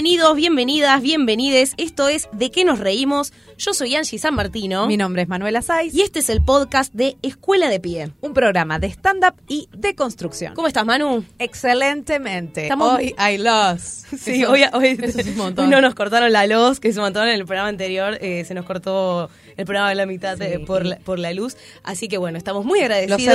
Bienvenidos, bienvenidas, bienvenides. Esto es ¿De qué nos reímos? Yo soy Angie San Martino. Mi nombre es Manuela Saiz. Y este es el podcast de Escuela de Pie. Un programa de stand-up y de construcción. ¿Cómo estás, Manu? Excelentemente. Estamos- Hoy hay los. Sí, hoy, hoy, eso es un montón. hoy no nos cortaron la luz, que es un montón en el programa anterior. eh, se nos cortó el programa de la mitad Sí. por, la, por la luz. Así que bueno, estamos muy Los agradecidos.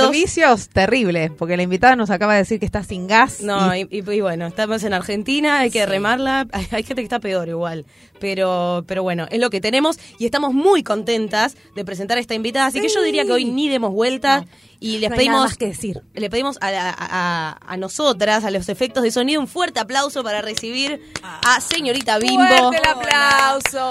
servicios terribles, porque la invitada nos acaba de decir que está sin gas. No, y- y, y- y bueno, estamos en Argentina, hay que remarla. Hay, hay gente que está peor igual. Pero, pero bueno, es lo que tenemos y estamos muy contentas de presentar a esta invitada. Así que yo diría que hoy ni demos vuelta y les no hay pedimos nada más que decir. le pedimos a, a- a- a nosotras, a los efectos de sonido, un fuerte aplauso para recibir a señorita Bimbo. ¡Fuerte el aplauso!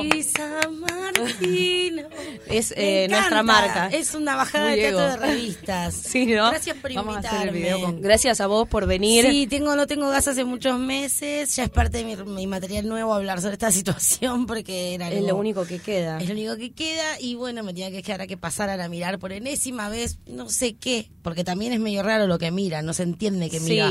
Angie San Martino. Es Me eh, nuestra marca. Es una bajada Muy de teatro ego. de revistas. Sí, ¿no? Gracias por Vamos a invitarme. hacer el video con- Gracias a vos por venir. Sí, tengo, no tengo gas hace muchos meses. Ya es parte de mi, mi material nuevo hablar sobre esta situación porque era Es algo- lo único que queda. Es lo único que queda y bueno, me tenía que quedar a que pasaran a mirar por enésima vez, no sé qué, porque también es medio raro lo que mira, no se entiende que Sí. mira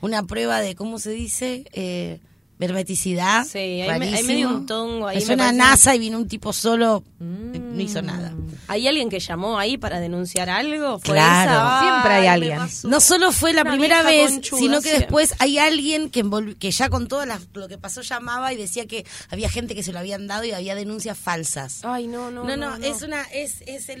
una prueba de, ¿cómo se dice? Eh, hermeticidad. Sí, hay me- un tongo ahí, Es me una parece. NASA y vino un tipo solo, no hizo nada. ¿Hay alguien que llamó ahí para denunciar algo? ¿Fue Claro. esa? Siempre hay Ay, alguien. No solo fue la Una primera vez, conchuda sino que después hay alguien que, ya con todo lo que pasó llamaba y decía que había gente que se lo habían dado y había denuncias falsas. Ay, no, no. No, no, es una es, es el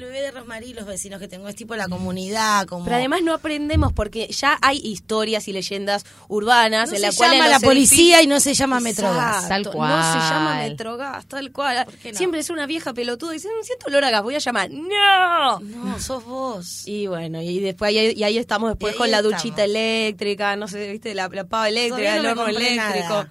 bebé de Rosmarí los vecinos que tengo, es tipo la comunidad, como Pero además no aprendemos porque ya hay historias y leyendas urbanas no en se la cual llama la policía y no se llama Metrogas. Tal No cual. se llama Metrogas, tal cual. qué no? Siempre es una vieja pelotuda y dice, "Mm, siento olor a gas, voy a llamar. ¡No! No, sos vos. Y bueno, y después ahí, y ahí estamos después Y ahí con la estamos. duchita eléctrica, no sé, viste, la, la pava eléctrica, el no horno eléctrico. nada.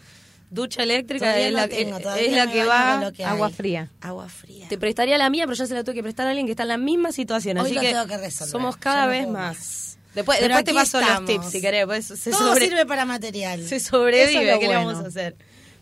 Ducha eléctrica Todavía es no la, tengo, es- que va. que Agua hay. fría. Agua fría. Te prestaría la mía, pero ya se la tuve que prestar a alguien que está en la misma situación. Hoy así lo que, tengo que resolver. somos cada no vez más. Después, Pero después te paso los tips si querés. pues, se Todo sobre- sirve para material. se sobrevive, Eso es lo ¿qué le bueno. vamos a hacer?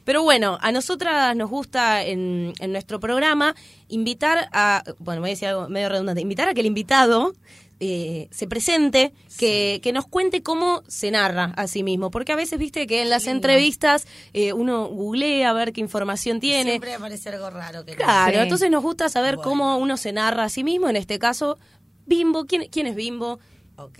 Pero bueno, a nosotras nos gusta en, en nuestro programa invitar a, bueno, voy a decir algo medio redundante, invitar a que el invitado eh, se presente, que, que nos cuente cómo se narra a sí mismo, porque a veces viste que en las entrevistas eh, uno googlea a ver qué información tiene. Siempre aparece algo raro. Que no Claro, Sí. entonces nos gusta saber Bueno. cómo uno se narra a sí mismo, en este caso, Bimbo, ¿quién, quién es Bimbo? Ok.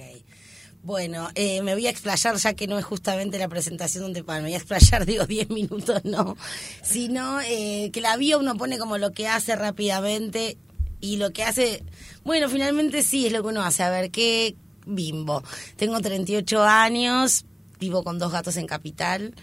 Bueno, eh, me voy a explayar ya que no es justamente la presentación donde me voy a explayar, digo 10 minutos, no, sino eh, que la bio uno pone como lo que hace rápidamente y lo que hace, bueno, finalmente sí es lo que uno hace, a ver, ¿qué bimbo? Tengo 38 años, vivo con dos gatos en Capital,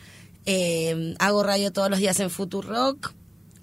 eh, hago radio todos los días en Futurock,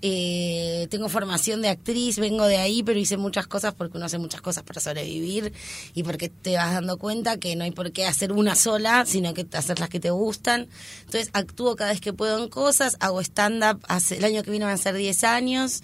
eh, tengo formación de actriz, vengo de ahí, pero hice muchas cosas porque uno hace muchas cosas para sobrevivir y porque te vas dando cuenta que no hay por qué hacer una sola, sino que hacer las que te gustan. Entonces actúo cada vez que puedo en cosas, hago stand-up, el año que viene van a ser 10 años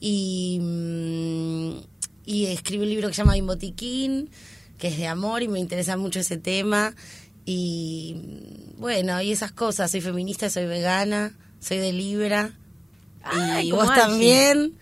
y, mm, y escribí un libro que se llama Bimbotiquín, que es de amor y me interesa mucho ese tema. Y mm, bueno, y esas cosas, soy feminista, soy vegana, soy de Libra. Ay, y vos Angie. también.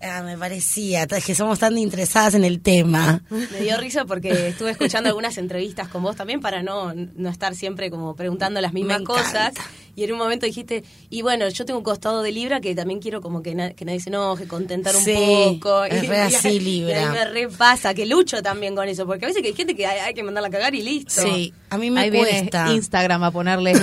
Ah, me parecía, es que somos tan interesadas en el tema. Me dio risa porque estuve escuchando algunas entrevistas con vos también para no, no estar siempre como preguntando las mismas Me cosas. encanta. Y en un momento dijiste, y bueno, yo tengo un costado de Libra que también quiero como que, na- que nadie se enoje, contentar un Sí, poco. es Y- re y- así, y Libra. a mí me repasa, que lucho también con eso, porque a veces que hay gente que hay, hay que mandarla a cagar y listo. Sí, a mí me Ahí viene cuesta. Instagram a ponerles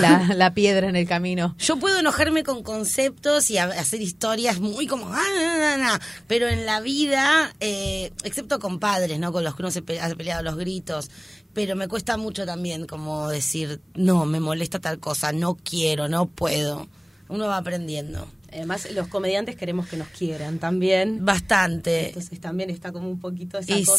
la, la piedra en el camino. Yo puedo enojarme con conceptos y a- hacer historias muy como, ah, na, na, na", pero en la vida, eh, excepto con padres, ¿no? Con los que uno se pe- ha peleado los gritos, pero me cuesta mucho también como decir, no, me molesta tal cosa, no quiero, no puedo. Uno va aprendiendo. Además, los comediantes queremos que nos quieran también. Bastante. Entonces también está como un poquito esa Y cosa.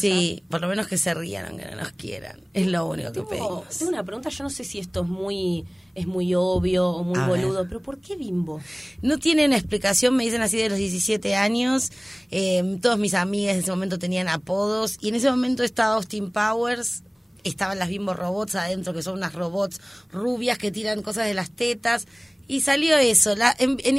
sí, por lo menos que se rían aunque no nos quieran. Es lo único que pedimos. tengo una pregunta, yo no sé si esto es muy es muy obvio o muy A ver. boludo, pero ¿por qué bimbo? No tienen explicación, me dicen así de los 17 años. Eh, todos mis amigas en ese momento tenían apodos. Y en ese momento estaba Austin Powers, estaban las bimbo robots adentro, que son unas robots rubias que tiran cosas de las tetas. Y salió eso. La, en, en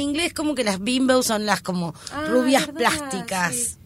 inglés como que las bimbo son las como Ah, rubias verdad, plásticas. sí.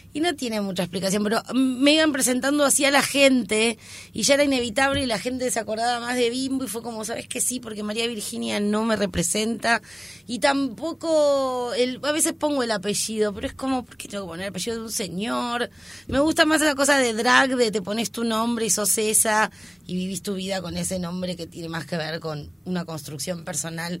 Y no tiene mucha explicación, pero me iban presentando así a la gente y ya era inevitable y la gente se acordaba más de Bimbo y fue como, ¿sabes que sí? Porque María Virginia no me representa y tampoco, el, a veces pongo el apellido, pero es como, ¿por qué tengo que poner el apellido de un señor? Me gusta más esa cosa de drag, de te pones tu nombre y sos esa y vivís tu vida con ese nombre que tiene más que ver con una construcción personal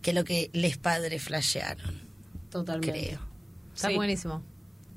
que lo que les padres flashearon. Totalmente. Creo. Está Sí. buenísimo.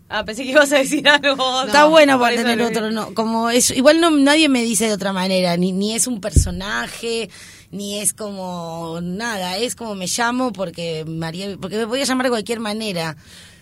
Ah, pensé que ibas a decir algo. Está bueno para tener otro, no, como es, igual no nadie me dice de otra manera, ni, ni es un personaje, ni es como nada, es como me llamo porque María, porque me podía llamar de cualquier manera.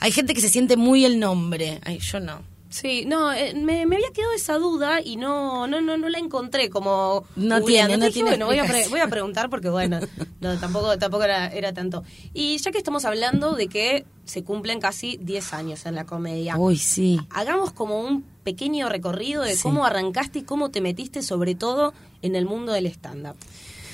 Hay gente que se siente muy el nombre, Ay, yo no. Sí, no, eh, me, me había quedado esa duda y no no no, no la encontré como No tiene, no Dije, tiene bueno, voy a, pre- explicación. voy a preguntar porque bueno, no, tampoco tampoco era, era tanto. Y ya que estamos hablando de que se cumplen casi 10 años en la comedia. Uy, sí. Hagamos como un pequeño recorrido de Sí. cómo arrancaste y cómo te metiste sobre todo en el mundo del stand-up.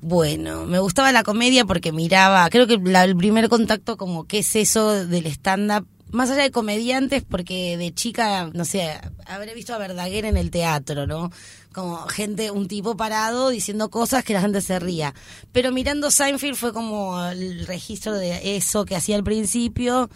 Bueno, me gustaba la comedia porque miraba, creo que la- el primer contacto como qué es eso del stand-up, más allá de comediantes, porque de chica, no sé, habré visto a Verdaguer en el teatro, ¿no? Como gente, un tipo parado diciendo cosas que la gente se ría. Pero mirando Seinfeld fue como el registro de eso que hacía al principio,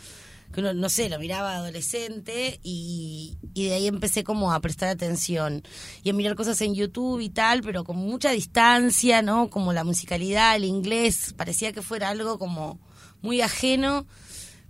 que uno, no sé, lo miraba adolescente y, y de ahí empecé como a prestar atención y a mirar cosas en YouTube y tal, pero con mucha distancia, ¿no? Como la musicalidad, el inglés, parecía que fuera algo como muy ajeno,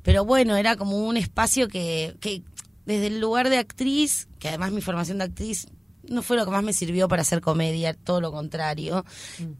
pero bueno, era como un espacio que, que desde el lugar de actriz, que además mi formación de actriz no fue lo que más me sirvió para hacer comedia, todo lo contrario,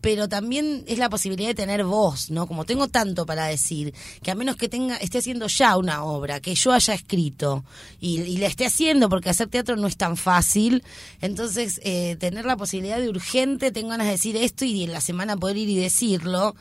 pero también es la posibilidad de tener voz, ¿no? Como tengo tanto para decir, que a menos que tenga esté haciendo ya una obra, que yo haya escrito y, y la esté haciendo, porque hacer teatro no es tan fácil, entonces eh, tener la posibilidad de urgente, tengo ganas de decir esto y en la semana poder ir y decirlo,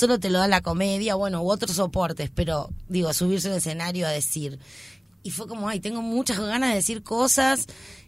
solo te lo da la comedia, bueno, u otros soportes, pero digo, subirse al escenario a decir. Y fue como, ay, tengo muchas ganas de decir cosas.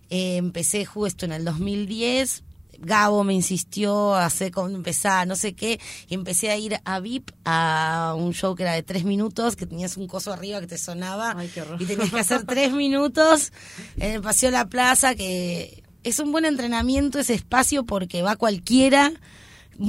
Eh, empecé justo en el 2010. Gabo me insistió a hacer cómo empezar, no sé qué, y empecé a ir a VIP a un show que era de tres minutos, que tenías un coso arriba que te sonaba, Ay, qué y tenías que hacer tres minutos en el Paseo de la Plaza, que es un buen entrenamiento ese espacio porque va cualquiera,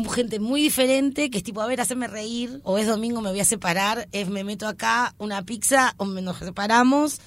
gente muy diferente, que es tipo, a ver, hacerme reír, o es domingo, me voy a separar, es me meto acá, una pizza, o nos separamos.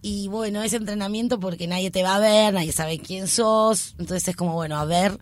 Y bueno, ese entrenamiento porque nadie te va a ver, nadie sabe quién sos, entonces es como, bueno, a ver.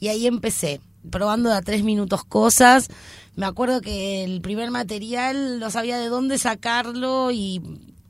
Y ahí empecé, probando a tres minutos cosas. Me acuerdo que el primer material no sabía de dónde sacarlo y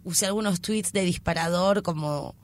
usé algunos tweets de disparador como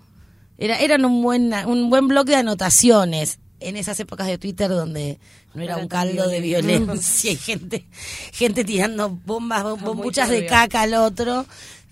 era, eran un buen, un buen blog de anotaciones en esas épocas de Twitter donde no era un caldo de violencia y gente, gente tirando bombas, bom- Muy bombuchas de caca al otro.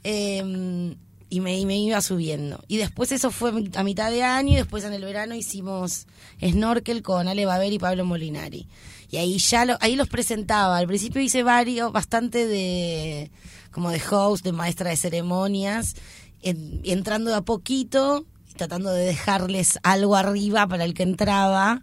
eh, y me, y me iba subiendo. Y después eso fue a mitad de año y después en el verano hicimos snorkel con Ale Baber y Pablo Molinari. Y ahí ya lo, ahí los presentaba. Al principio hice varios, bastante de como de host, de maestra de ceremonias, en- y entrando de a poquito tratando de dejarles algo arriba para el que entraba.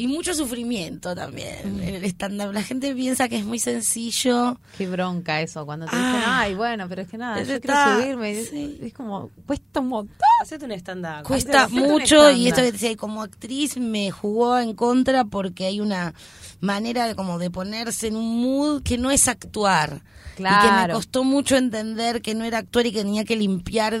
Y mucho sufrimiento también en el stand-up. La gente piensa que es muy sencillo. Qué bronca eso, cuando te Ah. dicen, ay, bueno, pero es que nada, quiero subirme. sí. Es como, cuesta un montón. Hacete un stand-up. Cuesta Hacete mucho y esto que te decía, como actriz me jugó en contra porque hay una manera de como de ponerse en un mood que no es actuar. Y que me Claro. costó mucho entender que no era actuar y que tenía que limpiar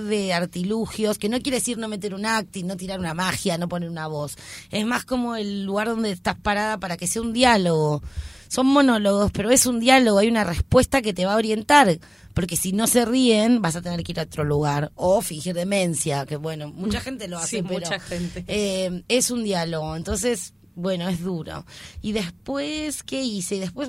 de artilugios, que no quiere decir no meter un acting, no tirar una magia, no poner una voz. Es más como el lugar donde estás parada para que sea un diálogo. Son monólogos, pero es un diálogo, hay una respuesta que te va a orientar. Porque si no se ríen, vas a tener que ir a otro lugar. O fingir demencia, que bueno, mucha gente lo hace, Sí, pero mucha gente. eh, es un diálogo. Entonces, bueno, es duro. Y después, ¿qué hice? Y después,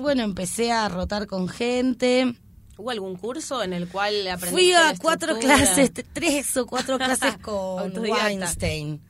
bueno, empecé a rotar con gente. ¿Hubo algún curso en el cual aprendiste Fui a cuatro estructura? clases, tres o cuatro clases con. Weinstein.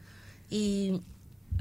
Y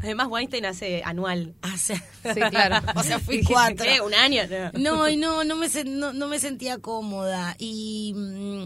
Además, Weinstein hace anual. hace, Sí, claro. o sea, fui cuatro. ¿qué? ¿Un año? No. No, y no, no me, no, no me sentía cómoda. Y, mm,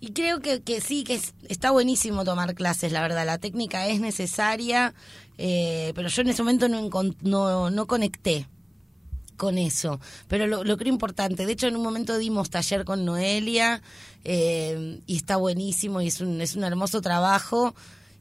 y creo que, que sí, que es- está buenísimo tomar clases, la verdad. La técnica es necesaria, eh, pero yo en ese momento no, no, no conecté. con eso, pero lo, lo creo importante. De hecho, en un momento dimos taller con Noelia eh, y está buenísimo y es un, es un hermoso trabajo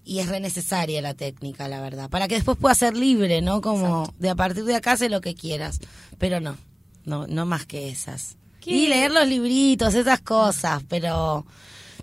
y es re necesaria la técnica, la verdad, para que después pueda ser libre, ¿no? Como de a partir de acá hace lo que quieras, pero no, no, no más que esas. ¿Qué? Y leer los libritos, esas cosas, pero,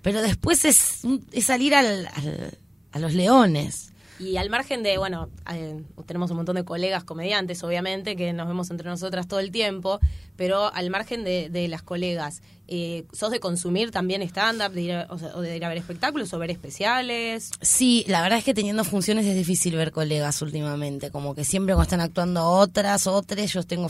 pero después es, es salir al, al- a los leones. Y al margen de, bueno, eh, tenemos un montón de colegas comediantes, obviamente, que nos vemos entre nosotras todo el tiempo, pero al margen de, de las colegas, eh, ¿sos de consumir también stand-up, o, sea, o de ir a ver espectáculos o ver especiales? Sí, la verdad es que teniendo funciones es difícil ver colegas últimamente, como que siempre cuando están actuando otras, otras, yo tengo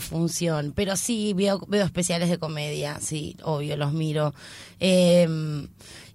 función, pero sí veo, veo especiales de comedia, sí, obvio, los miro. Eh,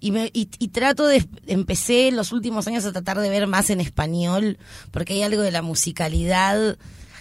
y, me, y, y trato de, empecé en los últimos años a tratar de ver más en español, porque hay algo de la musicalidad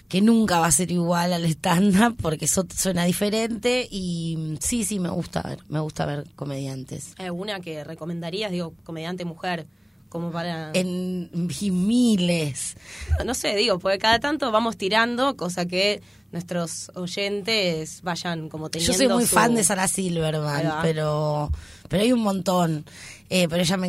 que nunca va a ser igual al stand-up, porque eso suena diferente, y sí, sí, me gusta ver, me gusta ver comediantes. ¿Hay alguna que recomendarías, digo, comediante mujer, como para... En y miles. No sé, digo, porque cada tanto vamos tirando, cosa que nuestros oyentes vayan como teniendo Yo soy muy su- fan de Sarah Ahí Silverman, pero pero hay un montón. Eh, pero ella me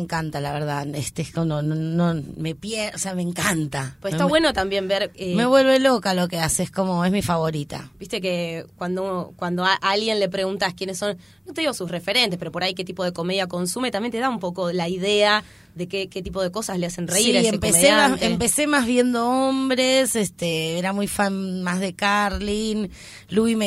encanta, la verdad. Este es no, no, no me pierdo, o sea, me encanta. Pues Me- está bueno también ver... eh, Me vuelve loca lo que hace, es como es mi favorita. Viste que cuando, cuando a alguien le preguntas quiénes son, no te digo sus referentes, pero por ahí qué tipo de comedia consume, también te da un poco la idea de qué, qué tipo de cosas le hacen reír sí, a ese empecé más, empecé más viendo hombres, este, era muy fan más de Carlin, Louis me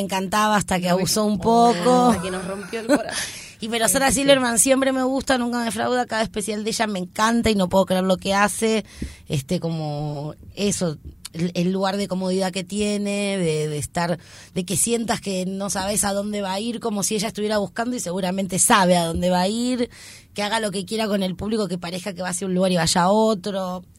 encantaba hasta que abusó un poco. Ah, que nos rompió el corazón. Y pero Sarah Silverman siempre me gusta, nunca me defrauda, cada especial de ella me encanta y no puedo creer lo que hace, este como eso, el, el lugar de comodidad que tiene, de, de estar, de que sientas que no sabes a dónde va a ir, como si ella estuviera buscando y seguramente sabe a dónde va a ir, que haga lo que quiera con el público, que parezca que va hacia un lugar y vaya a otro.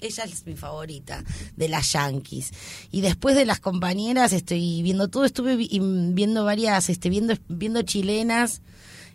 Ella es mi favorita de las Yankees. Y después de las compañeras estoy viendo todo, estuve vi- viendo varias, este, viendo, viendo chilenas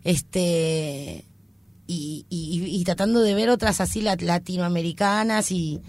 este y, y- y tratando de ver otras así lat- latinoamericanas y,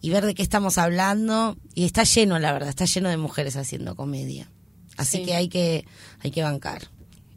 y ver de qué estamos hablando. Y está lleno la verdad está lleno de mujeres haciendo comedia. Así Sí. que hay que hay que bancar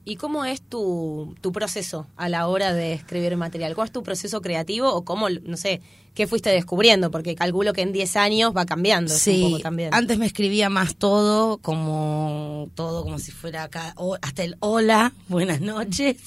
¿Y cómo es tu, tu proceso a la hora de escribir material? ¿Cuál es tu proceso creativo o cómo, no sé, qué fuiste descubriendo? Porque calculo que en 10 años va cambiando eso un sí poco también. antes me escribía más todo como todo como si fuera acá hasta el hola buenas noches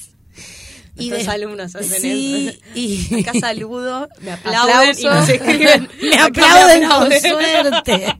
Nuestros de- alumnos hacen sí, eso. y Acá saludo, me aplauden y nos Aplauso. escriben. me Acá aplauden con aplauden. suerte.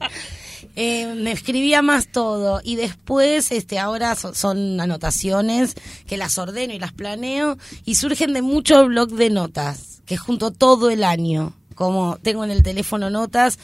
Eh, me escribía más todo y después este ahora so- son anotaciones que las ordeno y las planeo y surgen de mucho blog de notas que junto todo el año como tengo en el teléfono notas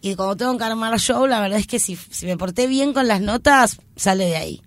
y como tengo que armar show la verdad es que si, si me porté bien con las notas sale de ahí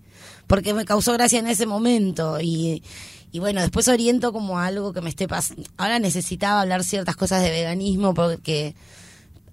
porque me causó gracia en ese momento y, y bueno, después oriento como a algo que me esté pasando. Ahora necesitaba hablar ciertas cosas de veganismo porque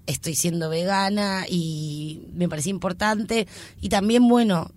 estoy siendo vegana y me parecía importante. Y también, bueno,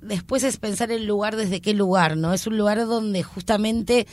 después es pensar el lugar desde qué lugar, ¿no? Es un lugar donde justamente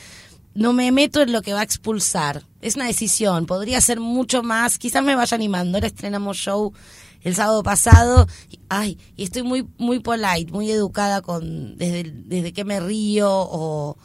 no me meto en lo que va a expulsar. Es una decisión, podría ser mucho más, quizás me vaya animando. Ahora estrenamos show el sábado pasado, ay, y estoy muy muy polite, muy educada con desde desde que me río o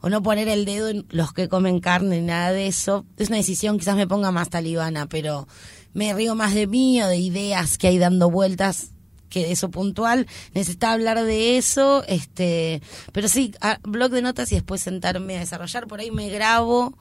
o no poner el dedo en los que comen carne, nada de eso. Es una decisión, quizás me ponga más talibana, pero me río más de mí o de ideas que hay dando vueltas que de eso puntual. Necesitaba hablar de eso, este, pero sí, blog de notas y después sentarme a desarrollar. Por ahí me grabo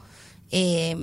eh,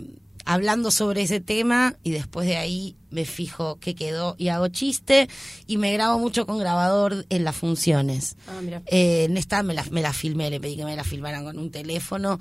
hablando sobre ese tema y después de ahí me fijo qué quedó y hago chiste y me grabo mucho con grabador en las funciones. Ah, mira. Eh, en esta me la, me la filmé, le pedí que me la filmaran con un teléfono,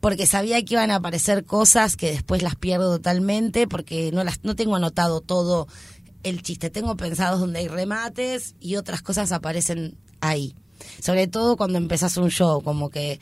porque sabía que iban a aparecer cosas que después las pierdo totalmente, porque no las no tengo anotado todo el chiste. Tengo pensados donde hay remates y otras cosas aparecen ahí. Sobre todo cuando empezás un show, como que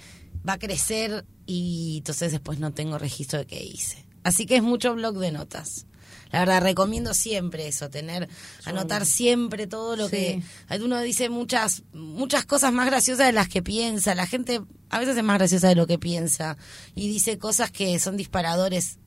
va a crecer y entonces después no tengo registro de qué hice. Así que es mucho blog de notas. La verdad, recomiendo siempre eso, tener, anotar siempre todo lo que... Uno dice muchas, muchas cosas más graciosas de las que piensa. La gente a veces es más graciosa de lo que piensa. Y dice cosas que son disparadores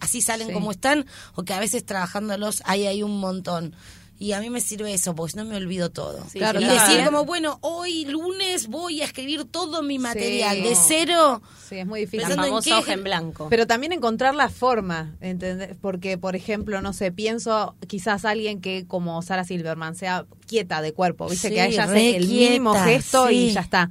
así salen Sí. como están o que a veces trabajándolos ahí hay un montón Y a mí me sirve eso, porque no me olvido todo. Sí, Claro, y claro. decir como, bueno, hoy lunes voy a escribir todo mi material Sí. de cero. Sí, es muy difícil. La famosa hoja en blanco. Pero también encontrar la forma, ¿entendés? Porque, por ejemplo, no sé, pienso quizás alguien que como Sara Silverman sea quieta de cuerpo, viste Sí, que ella re hace el mínimo quieta, gesto y ya está.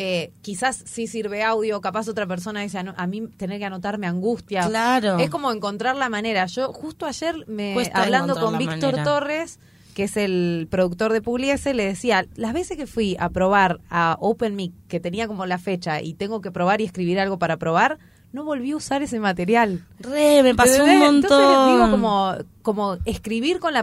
Eh, quizás sí sirve audio, capaz otra persona dice, "Ano- a mí tener que anotar me angustia. Claro. Es como encontrar la manera. Yo justo ayer, me Cuesta hablando con Víctor manera. Torres, que es el productor de Pugliese, le decía, las veces que fui a probar a OpenMic, que tenía como la fecha y tengo que probar y escribir algo para probar, no volví a usar ese material. Re, me pasó un montón. Entonces digo como, como escribir con la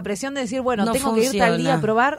presión de decir, bueno, No tengo que ir tal día a probar.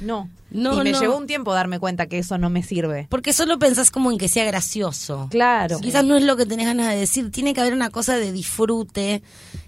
No. No, y me no. llevó un tiempo darme cuenta que eso no me sirve. Porque solo pensás como en que sea gracioso. Claro. Quizás no es lo que tenés ganas de decir, tiene que haber una cosa de disfrute,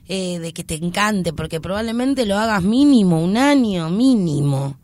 eh, de que te encante, porque probablemente lo hagas mínimo, un año mínimo.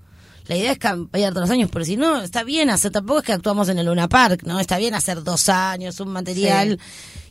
La idea es cambiar todos los años, pero si no, está bien hacer, tampoco es que actuamos en el Luna Park, ¿no? Está bien hacer dos años, un material.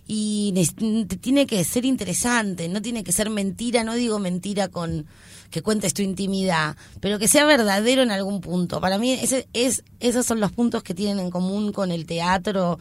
Y nes- te tiene que ser interesante, no tiene que ser mentira, no digo mentira con que cuentes tu intimidad, pero que sea verdadero en algún punto. Para mí ese, es, esos son los puntos que tienen en común con el teatro,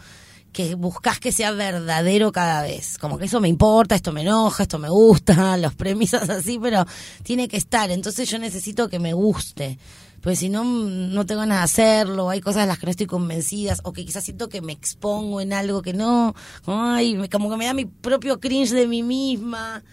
que buscas que sea verdadero cada vez. Como que eso me importa, esto me enoja, esto me gusta, los premisas así, pero tiene que estar. Entonces yo necesito que me guste. Pues si no, no tengo ganas de hacerlo, hay cosas de las que no estoy convencidas, o que quizás siento que me expongo en algo que no, ay, como que me da mi propio cringe de mí misma.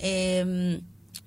Eh,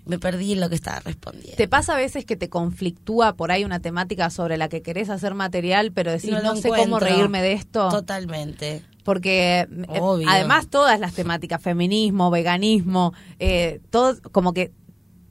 me perdí en lo que estaba respondiendo. ¿Te pasa a veces que te conflictúa por ahí una temática sobre la que querés hacer material, pero decís, no, sé cómo reírme de esto? Totalmente. Porque eh, Obvio. además todas las temáticas, feminismo, veganismo, eh, todo como que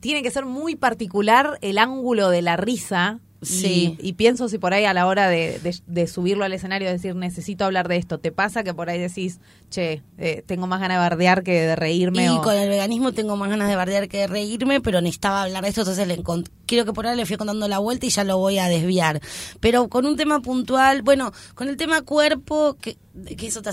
tiene que ser muy particular el ángulo de la risa. Sí. Y, pienso si por ahí a la hora de, de- de subirlo al escenario decir necesito hablar de esto, ¿te pasa que por ahí decís, che, eh, tengo más ganas de bardear que de reírme? Y o- con el veganismo tengo más ganas de bardear que de reírme, pero necesitaba hablar de esto, entonces le creo que por ahora le fui contando la vuelta y ya lo voy a desviar. Pero con un tema puntual, bueno, con el tema cuerpo, que, que es otra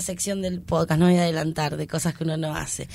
sección del podcast, no voy a adelantar de cosas que uno no hace.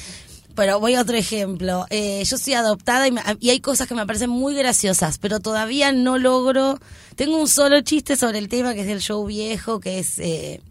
Pero voy a otro ejemplo. Eh, yo soy adoptada y, me- y hay cosas que me parecen muy graciosas, pero todavía no logro. Tengo un solo chiste sobre el tema que es del show viejo, que es eh,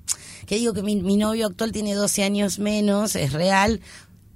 que digo que mi, mi novio actual tiene 12 años menos, es real,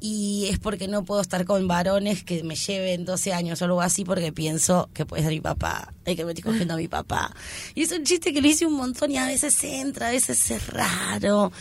y es porque no puedo estar con varones que me lleven 12 años o algo así porque pienso que puede ser mi papá, y que me estoy cogiendo a mi papá. Y es un chiste que lo hice un montón y a veces entra, a veces es raro.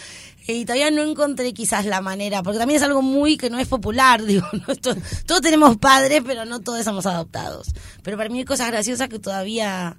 Y todavía no encontré quizás la manera, porque también es algo muy que no es popular, digo, ¿no? Esto- todos tenemos padres, pero no todos somos adoptados. Pero para mí hay cosas graciosas que todavía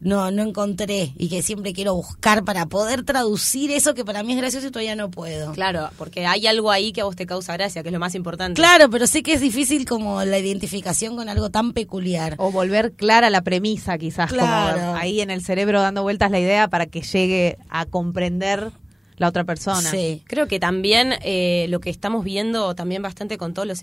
no, no encontré y que siempre quiero buscar para poder traducir eso que para mí es gracioso y todavía no puedo. Claro, porque hay algo ahí que a vos te causa gracia, que es lo más importante. Claro, pero sé que es difícil como la identificación con algo tan peculiar. O volver clara la premisa, quizás, Claro. como ahí en el cerebro dando vueltas la idea para que llegue a comprender la otra persona. Sí. Creo que también eh, lo que estamos viendo también bastante con todos los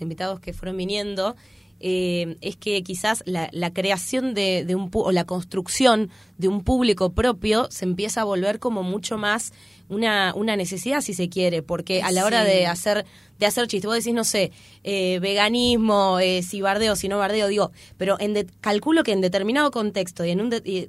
invitados que fueron viniendo eh, es que quizás la, la creación de, de un o la construcción de un público propio se empieza a volver como mucho más una, una necesidad si se quiere porque a la hora Sí. de hacer de hacer chistes vos decís no sé eh, veganismo eh, si bardeo si no bardeo digo pero en de- calculo que en determinado contexto y en un de- y,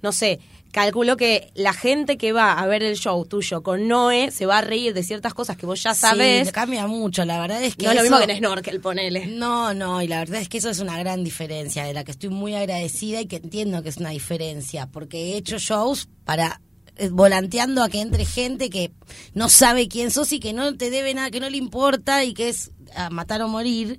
no sé, calculo que la gente que va a ver el show tuyo con Noé se va a reír de ciertas cosas que vos ya sabés. Sí, cambia mucho, la verdad es que no es lo mismo que en Snorkel, ponele. No, no, y la verdad es que eso es una gran diferencia, de la que estoy muy agradecida y que entiendo que es una diferencia, porque he hecho shows para eh, volanteando a que entre gente que no sabe quién sos y que no te debe nada, que no le importa y que es a matar o morir.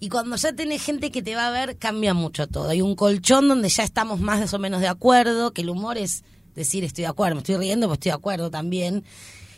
Y cuando ya tenés gente que te va a ver, cambia mucho todo. Hay un colchón donde ya estamos más o menos de acuerdo, que el humor es decir estoy de acuerdo, me estoy riendo, pues estoy de acuerdo también.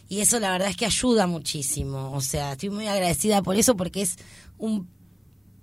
Y eso la verdad es que ayuda muchísimo. O sea, estoy muy agradecida por eso porque es un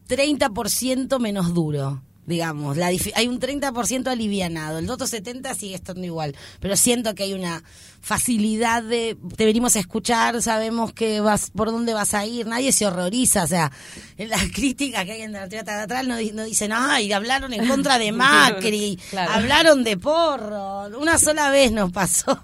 30% menos duro, digamos. La hay un 30% alivianado. El otro 70% sigue estando igual. Pero siento que hay una facilidad de... Te venimos a escuchar, sabemos que vas por dónde vas a ir. Nadie se horroriza. O sea, en las críticas que hay en la teatral no, no dicen, ay, hablaron en contra de Macri, Claro. hablaron de porro. Una sola vez nos pasó.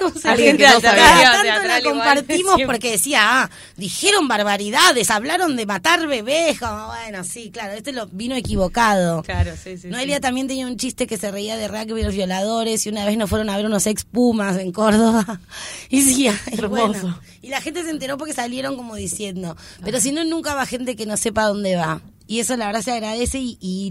O sea, Alguien que no sabía. tanto Teatral la compartimos porque decía, ah, dijeron barbaridades, hablaron de matar bebés, como, bueno, sí, claro, este lo vino equivocado. Claro, sí, sí. Noelia también tenía un chiste que se reía de rugby y los violadores y una vez nos fueron a ver unos ex Pumas en Córdoba y decía, y Hermoso. bueno, y la gente se enteró porque salieron como diciendo, pero si no nunca va gente que no sepa dónde va y eso la verdad se agradece y, y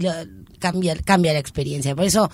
lo- cambia cambia la experiencia. Por eso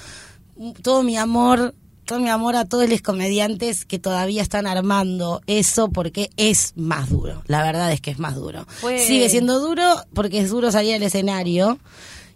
m- todo mi amor mi amor a todos los comediantes que todavía están armando eso porque es más duro. La verdad es que es más duro. Sigue siendo duro porque es duro salir al escenario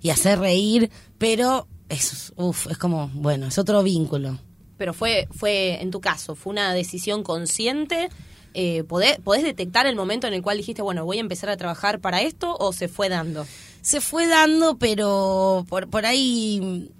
y hacer reír, pero es, uf, es como, bueno, es otro vínculo. Pero fue, fue, en tu caso, fue una decisión consciente. Eh, ¿podés, ¿Podés detectar el momento en el cual dijiste, bueno, voy a empezar a trabajar para esto o se fue dando? Se fue dando, pero por, por ahí...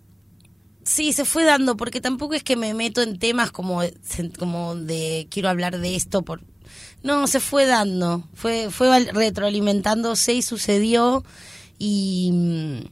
Sí, se fue dando, porque tampoco es que me meto en temas como, como de quiero hablar de esto por... No, se fue dando, fue, fue retroalimentándose y sucedió y...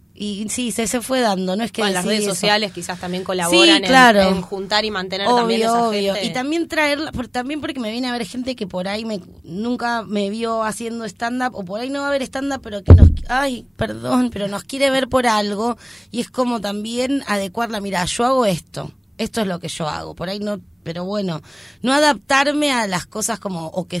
Y sí, se, se fue dando, no es que... Bueno, las redes eso. sociales quizás también colaboran en- claro. en, juntar y mantener también esa obvio. gente. Y también traerla, por, también porque me viene a ver gente que por ahí me nunca me vio haciendo stand-up, o por ahí no va a ver stand-up, pero que nos, ay, perdón, pero nos quiere ver por algo, y es como también adecuarla, mira, yo hago esto, esto es lo que yo hago, por ahí no, pero bueno, no adaptarme a las cosas como, o que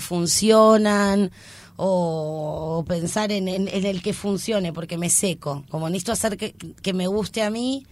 funcionan, o, pensar en, en- en el que funcione, porque me seco, como necesito hacer que, que me guste a mí,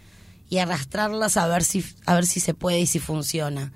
y arrastrarlas a ver si a ver si se puede y si funciona.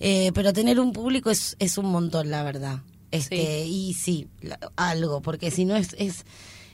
Eh, pero tener un público es, es un montón, la verdad. Este, Y sí, algo, porque si no es, es,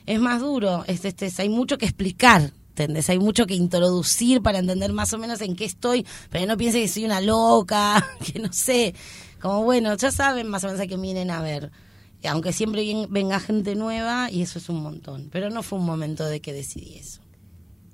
es más duro. Es, este, es- hay mucho que explicar, ¿entendés? Hay mucho que introducir para entender más o menos en qué estoy, pero no piense que soy una loca, que no sé. Como bueno, ya saben más o menos a quién vienen a ver. Y Aunque siempre venga gente nueva y eso es un montón. Pero no fue un momento de que decidí eso.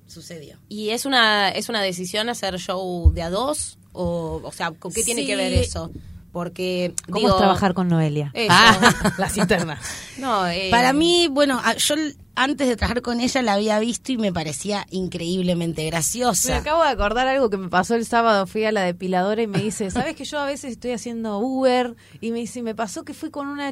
Sucedió. ¿Y es una, es una decisión hacer show de a dos? O, o sea, ¿con qué tiene Sí. que ver eso? Porque. ¿Cómo digo, es trabajar con Noelia? Eso. Ah, las internas. No, eh, Para mí, bueno, yo antes de trabajar con ella la había visto y me parecía increíblemente Me graciosa. acabo de acordar algo que me pasó el sábado. Fui a la depiladora y me dice, ¿sabes que yo a veces estoy haciendo Uber? Y me dice, me pasó que fui con una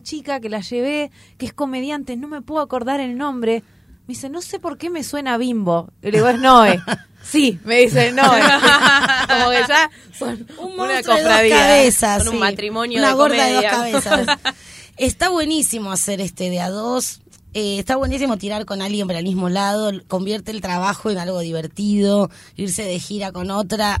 chica que la llevé, que es comediante, no me puedo acordar el nombre. Me dice, no sé por qué me suena bimbo. Y le digo, es Noé. Sí, me dice Noé. Como que ya son Un una monstruo de dos cofradía. cabezas. Son un sí. matrimonio Una de gorda de dos comedia. cabezas. Está buenísimo hacer este de a dos. Eh, está buenísimo tirar con alguien para el mismo lado. Convierte el trabajo en algo divertido. Irse de gira con otra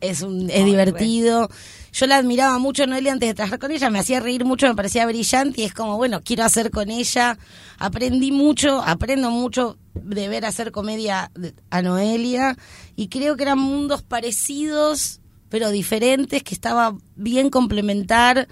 es, un, es divertido. Yo la admiraba mucho Noelia antes de trabajar con ella. Me hacía reír mucho, me parecía brillante. Y es como, bueno, quiero hacer con ella. Aprendí mucho, aprendo mucho de ver hacer comedia a Noelia. Y creo que eran mundos parecidos pero diferentes, que estaba bien complementar.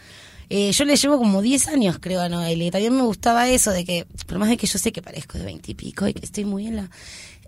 Eh, yo le llevo como 10 años, creo, a Noelia. Y también me gustaba eso de que, por más de que yo sé que parezco de 20 y pico y que estoy muy en la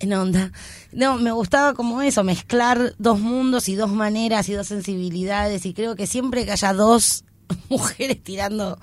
en onda. No, me gustaba como eso, mezclar dos mundos y dos maneras y dos sensibilidades. Y creo que siempre que haya dos mujeres tirando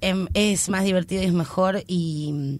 em, es más divertido y es mejor. Y,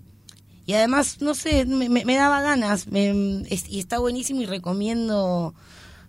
y además, no sé, me, daba ganas. me- es- y está buenísimo y recomiendo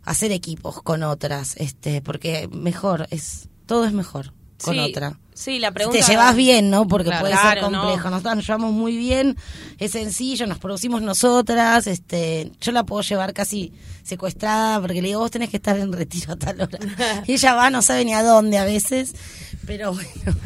hacer equipos con otras, este, porque mejor, es todo es mejor con sí, otra. Sí, la Si pregunta. te llevas bien, ¿no? Porque Claro, puede ser complejo. no. Nosotros nos llevamos muy bien, es sencillo, nos producimos nosotras. este Yo la puedo llevar casi secuestrada porque le digo, vos tenés que estar en retiro a tal hora. y ella va, no sabe ni a dónde a veces, pero bueno.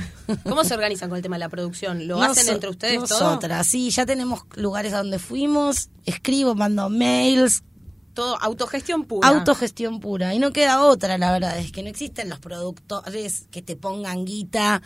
¿Cómo se organizan con el tema de la producción? ¿Lo hacen entre ustedes todo? Nosotras, sí, ya tenemos lugares a donde fuimos, escribo, mando mails, Todo autogestión pura. Autogestión pura. Y no queda otra, la verdad. Es que no existen los productores que te pongan guita.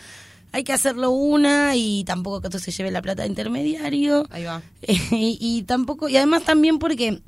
Hay que hacerlo una y tampoco que esto se lleve la plata de intermediario. Ahí va. y, y tampoco, y además también porque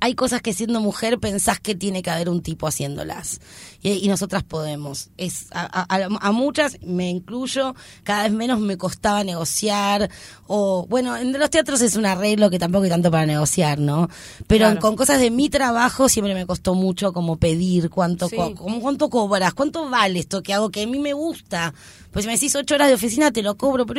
hay cosas que siendo mujer pensás que tiene que haber un tipo haciéndolas. Y, y nosotras podemos. Es a, a- a muchas, me incluyo, cada vez menos me costaba negociar. O, bueno, en los teatros es un arreglo que tampoco hay tanto para negociar, ¿no? Pero Claro. con cosas de mi trabajo siempre me costó mucho como pedir cuánto, Sí. co- cuánto cobras, cuánto vale esto que hago, que a mí me gusta. Pues si me decís ocho horas de oficina te lo cobro, pero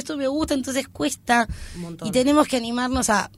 esto me gusta, entonces cuesta. Un montón. Y tenemos que animarnos a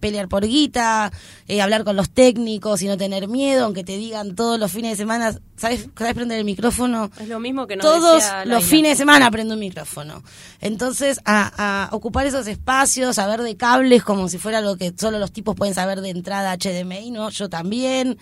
pelear por guita, eh, hablar con los técnicos y no tener miedo, aunque te digan todos los fines de semana, ¿sabes, ¿sabes prender el micrófono? Es lo mismo que nos Todos los fines de semana prendo un micrófono. Entonces, a, a ocupar esos espacios, a ver de cables como si fuera lo que solo los tipos pueden saber de entrada HDMI, ¿no? Yo también.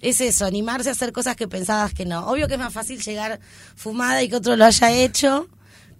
Es eso, animarse a hacer cosas que pensabas que no. Obvio que es más fácil llegar fumada y que otro lo haya hecho,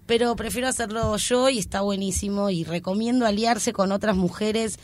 pero prefiero hacerlo yo y está buenísimo y recomiendo aliarse con otras mujeres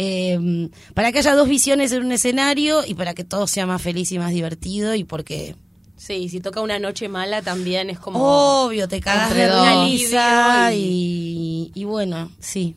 eh, para que haya dos visiones en un escenario y para que todo sea más feliz y más divertido y porque Sí, si toca una noche mala también es como... obvio te cagas de risa Y- y, y bueno, sí,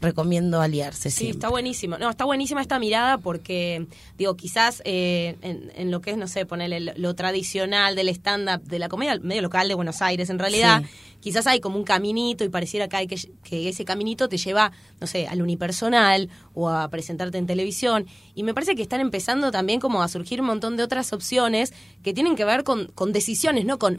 recomiendo aliarse Sí, siempre. está buenísimo. No, está buenísima esta mirada porque, digo, quizás eh, en, en lo que es, no sé, ponerle lo, lo tradicional del stand-up, de la comedia medio local de Buenos Aires, en realidad, Sí. quizás hay como un caminito y pareciera que, hay que, que ese caminito te lleva, no sé, al unipersonal o a presentarte en televisión. Y me parece que están empezando también como a surgir un montón de otras opciones que tienen que ver con, con decisiones, no con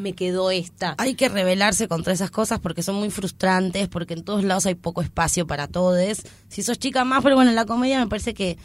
me quedó esta. Hay que rebelarse contra esas cosas porque son muy frustrantes, porque en todos lados hay poco espacio para todos. Si sos chica más, pero bueno, en la comedia me parece que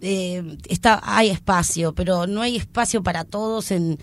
eh, está hay espacio, pero no hay espacio para todos en,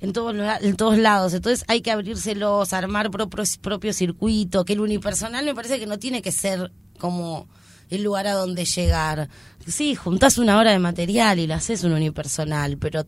en, todos, en todos lados. Entonces hay que abrírselos, armar propio, propio circuito, que el unipersonal me parece que no tiene que ser como el lugar a donde llegar. Sí, juntás una hora de material y la haces un unipersonal, pero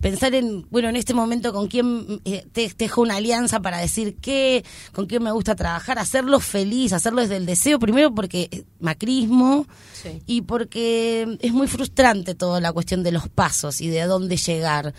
pensar en, bueno, en este momento con quién eh, te tejo una alianza para decir qué, con quién me gusta trabajar, hacerlo feliz, hacerlo desde el deseo, primero porque macrismo Sí. y porque es muy frustrante toda la cuestión de los pasos y de a dónde llegar.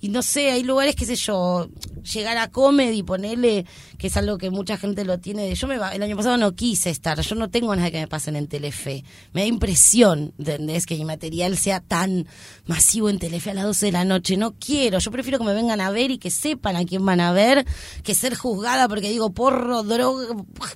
Y no sé, hay lugares, qué sé yo, llegar a comedy, ponerle, que es algo que mucha gente lo tiene. Yo me, el año pasado no quise estar, yo no tengo nada que me pasen en Telefe. Me da impresión, ¿entendés? Que mi material sea tan masivo en Telefe a las 12 de la noche. No quiero, yo prefiero que me vengan a ver y que sepan a quién van a ver, que ser juzgada porque digo porro, droga,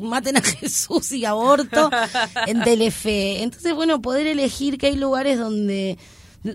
maten a Jesús y aborto en Telefe. Entonces, bueno, poder elegir que hay lugares donde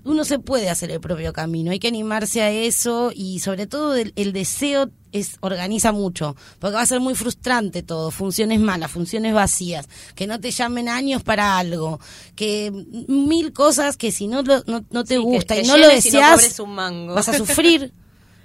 uno se puede hacer el propio camino, hay que animarse a eso y sobre todo el, el deseo es organiza mucho, porque va a ser muy frustrante todo, funciones malas, funciones vacías, que no te llamen años para algo, que mil cosas que si no lo- no, no te Sí, gusta que y no lo no deseas, un mango. vas a sufrir.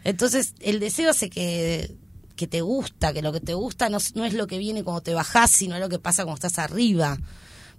Entonces, el deseo hace que que te gusta, que lo que te gusta no, no es lo que viene cuando te bajás, sino lo que pasa cuando estás arriba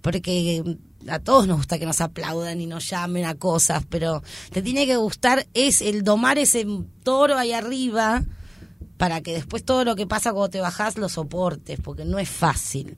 porque a todos nos gusta que nos aplaudan y nos llamen a cosas, pero te tiene que gustar es el domar ese toro ahí arriba para que después todo lo que pasa cuando te bajás lo soportes, porque no es fácil.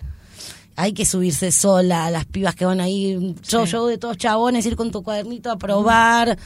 Hay que subirse sola, las pibas que van ahí, yo, yo de todos chabones, ir con tu cuadernito a probar,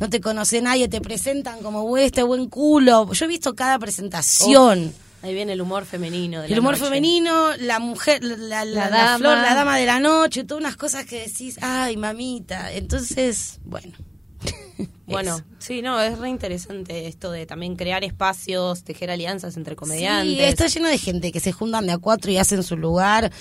no te conoce nadie, te presentan como "Güey, este buen culo. Yo he visto cada presentación. Ahí viene el humor femenino. De la El humor noche. femenino, la mujer, la, la- flor, la dama de la noche, todas unas cosas que decís, ay, mamita. Entonces, bueno. Bueno, Eso. sí, no, es re interesante esto de también crear espacios, tejer alianzas entre comediantes. Sí, está lleno de gente que se juntan de a cuatro y hacen su lugar.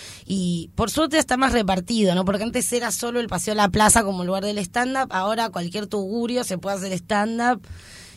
Y por suerte está más repartido, ¿no? Porque antes era solo el Paseo de la Plaza como lugar del stand-up. Ahora cualquier tugurio se puede hacer stand-up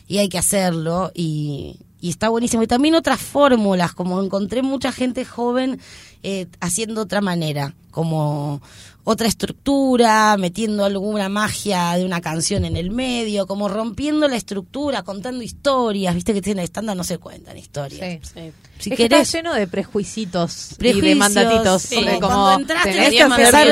y hay que hacerlo. Y, y está buenísimo. Y también otras fórmulas, como encontré mucha gente joven eh, haciendo otra manera, como otra estructura, metiendo alguna magia de una canción en el medio, como rompiendo la estructura, contando historias. Viste que tiene stand-up no se cuentan historias. Sí. Sí. Si es que está lleno de prejuicios, y de mandatitos. sí. Como como, cuando entraste tenés que hacer mandatitos.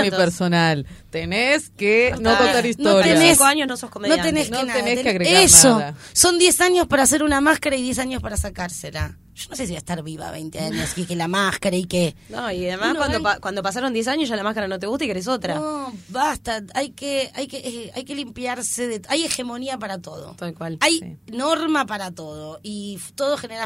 unipersonal, tenés que no contar historias. tenés- tenés- cinco años no sos comediante. No tenés que, No nada, tenés que agregar Eso. nada. Son 10 años para hacer una máscara y 10 años para sacársela. Yo no sé si voy a estar viva 20 años y que la máscara y que... No, y además cuando, pa- cuando pasaron 10 años ya la máscara no te gusta y querés otra. No, basta. Hay que, hay que, eh, hay que limpiarse de... Hay hegemonía para todo. Tal cual. Hay Sí. norma para todo y todo genera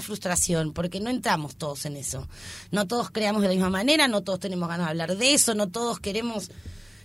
frustración porque no entramos todos en eso. No todos creamos de la misma manera, no todos tenemos ganas de hablar de eso, no todos queremos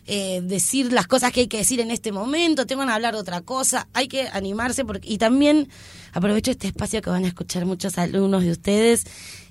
eh, decir las cosas que hay que decir en este momento, tengo ganas de hablar de otra cosa, hay que animarse porque y también aprovecho este espacio que van a escuchar muchos alumnos de ustedes.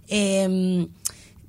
eh,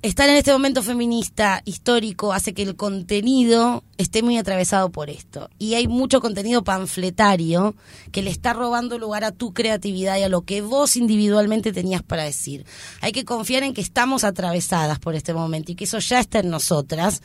Estar en este momento feminista histórico hace que el contenido esté muy atravesado por esto. Y hay mucho contenido panfletario que le está robando lugar a tu creatividad y a lo que vos individualmente tenías para decir. Hay que confiar en que estamos atravesadas por este momento y que eso ya está en nosotras,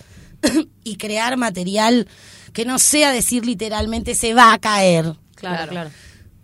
y crear material que no sea decir literalmente se va a caer. Claro, claro.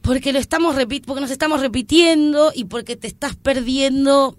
Porque lo estamos porque nos estamos repitiendo y porque te estás perdiendo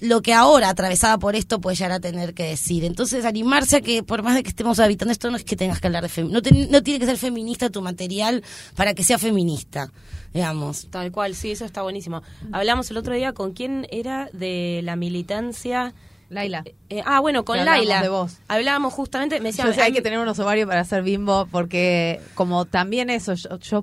lo que ahora, atravesada por esto, puede llegar a tener que decir. Entonces, animarse a que, por más de que estemos habitando esto, no es que tengas que hablar de feminismo. No, no tiene que ser feminista tu material para que sea feminista, digamos. Tal cual, sí, eso está buenísimo. Hablamos el otro día con quién era de la militancia. Laila. Eh, ah, bueno, con Laila. de vos. Hablábamos justamente, me decía, Yo sé, hay "Ay, que tener unos ovarios para hacer bimbo porque como también eso, yo, yo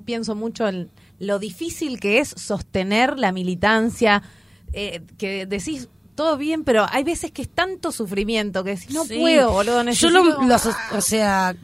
pienso mucho en lo difícil que es sostener la militancia, eh, que decís todo bien, pero hay veces que es tanto sufrimiento que decís, no Sí. puedo, boludo, Yo necesito... lo, lo aso- o sea,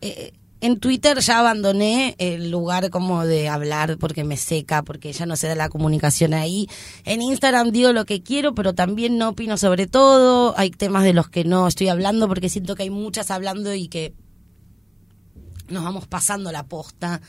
eh, en Twitter ya abandoné el lugar como de hablar porque me seca, porque ya no se da la comunicación ahí. En Instagram digo lo que quiero, pero también no opino sobre todo. Hay temas de los que no estoy hablando porque siento que hay muchas hablando y que nos vamos pasando la posta.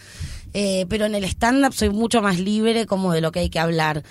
Eh, pero en el stand-up soy mucho más libre como de lo que hay que hablar.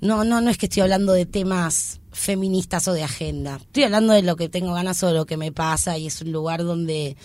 No, no, no es que estoy hablando de temas feministas o de agenda. Estoy hablando de lo que tengo ganas o de lo que me pasa y es un lugar donde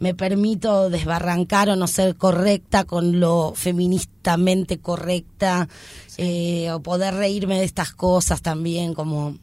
me permito desbarrancar o no ser correcta con lo feministamente correcta eh, o poder reírme de estas cosas también como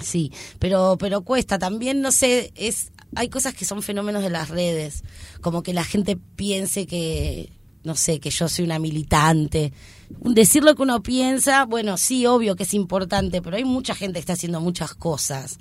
Sí, pero pero cuesta. También no sé, es hay cosas que son fenómenos de las redes, como que la gente piense que no sé, que yo soy una militante. Decir lo que uno piensa, bueno, sí, obvio que es importante, pero hay mucha gente que está haciendo muchas cosas,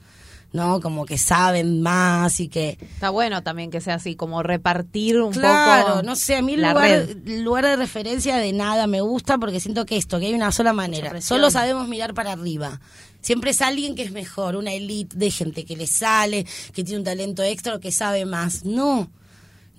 ¿no? Como que saben más y que Está bueno también que sea así, como repartir un Claro, poco no sé, a mí el lugar, lugar de referencia de nada me gusta porque siento que esto, que hay una sola manera. Solo sabemos mirar para arriba. Siempre es alguien que es mejor, una elite de gente que le sale, que tiene un talento extra o que sabe más. No,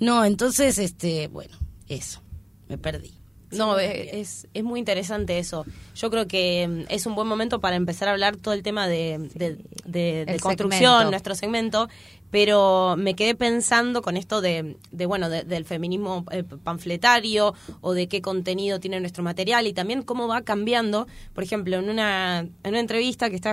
no, entonces, este, bueno, eso, me perdí. No, es, es muy interesante eso. Yo creo que mm, es un buen momento para empezar a hablar todo el tema de, de, de- de El construcción, segmento. nuestro segmento, pero me quedé pensando con esto de, de bueno, de- del feminismo eh, panfletario o de qué contenido tiene nuestro material y también cómo va cambiando. Por ejemplo, en una, en una entrevista que estaba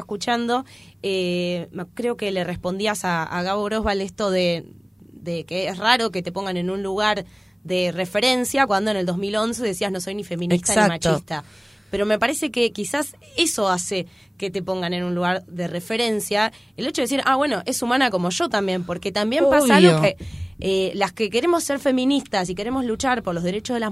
escuchando, eh, creo que le respondías a, a Gabo Grosval esto de, de que es raro que te pongan en un lugar de referencia cuando en el 2011 decías no soy ni feminista Exacto. ni machista. Pero me parece que quizás eso hace que te pongan en un lugar de referencia. El hecho de decir, ah, bueno, es humana como yo también, porque también pasa algo que eh, las que queremos ser feministas y queremos luchar por los derechos de las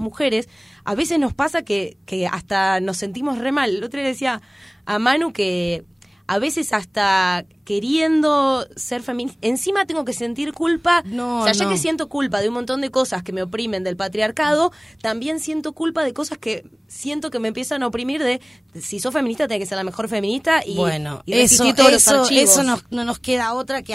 mujeres, a veces nos pasa que, que hasta nos sentimos re mal. El otro día decía a Manu que a veces hasta queriendo ser feminista, encima tengo que sentir culpa. No, o sea, ya no. que siento culpa de un montón de cosas que me oprimen del patriarcado, también siento culpa de cosas que siento que me empiezan a oprimir de si sos feminista tenés que ser la mejor feminista y, bueno, y eso, todos eso, eso nos- no nos queda otra que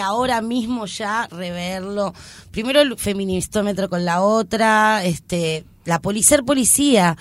ahora mismo ya reverlo. Primero el feministómetro con la otra, este, la poli ser policía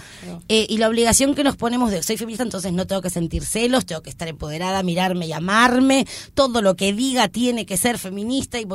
eh, y la obligación que nos ponemos de soy feminista, entonces no tengo que sentir celos, tengo que estar empoderada, mirarme y amarme, todo lo que diga tiene que ser feminista y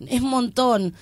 es un montón.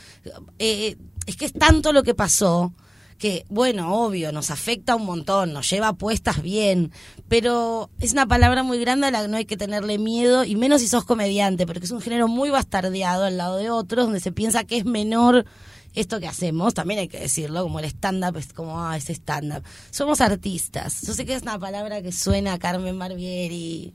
Eh, es que es tanto lo que pasó que, bueno, obvio, nos afecta un montón, nos lleva puestas bien, pero es una palabra muy grande a la que no hay que tenerle miedo, y menos si sos comediante, porque es un género muy bastardeado al lado de otros, donde se piensa que es menor esto que hacemos, también hay que decirlo, como el stand-up, es como, ah, es stand-up. Somos artistas. Yo sé que es una palabra que suena a Carmen Barbieri,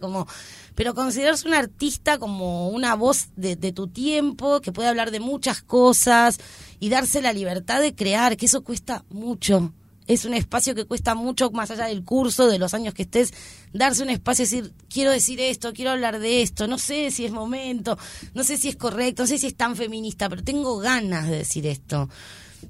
como, pero considerarse un artista como una voz de, de tu tiempo, que puede hablar de muchas cosas y darse la libertad de crear, que eso cuesta mucho. Es un espacio que cuesta mucho más allá del curso, de los años que estés, darse un espacio y decir, quiero decir esto, quiero hablar de esto, no sé si es momento, no sé si es correcto, no sé si es tan feminista, pero tengo ganas de decir esto.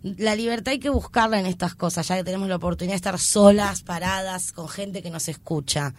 La libertad hay que buscarla en estas cosas, ya que tenemos la oportunidad de estar solas, paradas, con gente que nos escucha.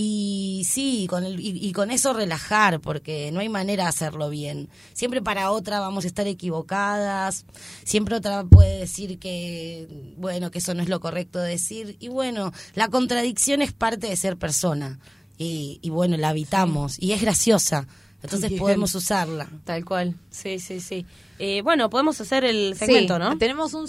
Y sí, con el, y, y con eso relajar, porque no hay manera de hacerlo bien. Siempre para otra vamos a estar equivocadas, siempre otra puede decir que, bueno, que eso no es lo correcto de decir. Y bueno, la contradicción es parte de ser persona. Y, y bueno, la habitamos y es graciosa. Entonces Bien. podemos usarla. Tal cual, sí, sí, sí. Eh, bueno, podemos hacer el segmento, Sí, ¿no? Tenemos un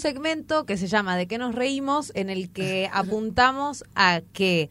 segmento que se llama ¿De qué nos reímos? en el que apuntamos a que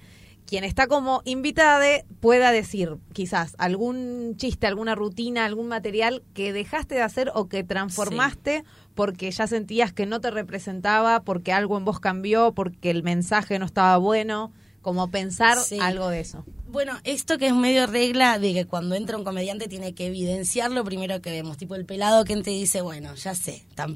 quien está como invitada pueda decir quizás algún chiste, alguna rutina, algún material que dejaste de hacer o que transformaste porque ya sentías que no te representaba, porque algo en vos cambió, porque el mensaje no estaba bueno, como pensar algo de eso. Bueno, esto que es medio regla de que cuando entra un comediante tiene que evidenciar lo primero que vemos, tipo el pelado que y dice, bueno, ya sé, están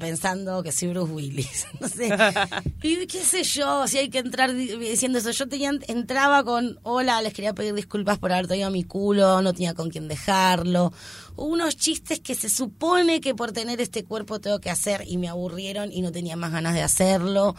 pensando que soy Bruce Willis, no sé, y qué sé yo, si hay que entrar diciendo eso, yo tenía, entraba con, hola, les quería pedir disculpas por haber traído mi culo, no tenía con quién dejarlo, unos chistes que se supone que por tener este cuerpo tengo que hacer y me aburrieron y no tenía más ganas de hacerlo.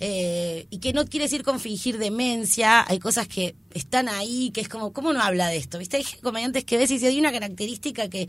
Eh, y que no quiere decir con fingir demencia, hay cosas que están ahí, que es como, ¿cómo no habla de esto? ¿Viste? Hay comediantes que ves y si hay una característica que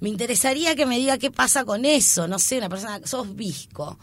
me interesaría que me diga qué pasa con eso, no sé, una persona, sos visco.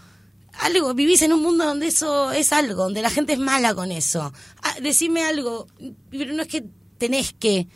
Algo, vivís en un mundo donde eso es algo, donde la gente es mala con eso. Ah, decime algo, pero no es que tenés que...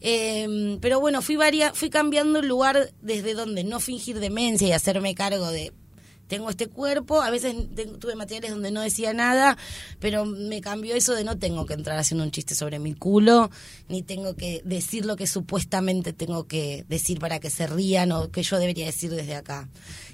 Eh, pero bueno, fui, varia, fui cambiando el lugar desde donde no fingir demencia y hacerme cargo de tengo este cuerpo, a veces tuve materiales donde no decía nada, pero me cambió eso de no tengo que entrar haciendo un chiste sobre mi culo, ni tengo que decir lo que supuestamente tengo que decir para que se rían o que yo debería decir desde acá.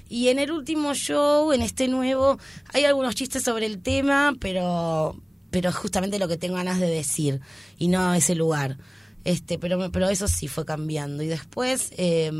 Y en el último show, en este nuevo, hay algunos chistes sobre el tema, pero pero es justamente lo que tengo ganas de decir y no ese lugar. Este, pero pero eso sí fue cambiando y después eh,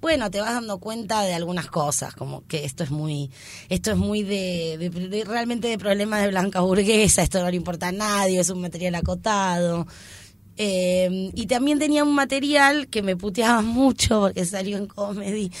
bueno, te vas dando cuenta de algunas cosas, como que esto es muy, esto es muy de, realmente de problemas de blanca burguesa, esto no le importa a nadie, es un material acotado. Eh, y también tenía un material que me puteaba mucho porque salió en comedy,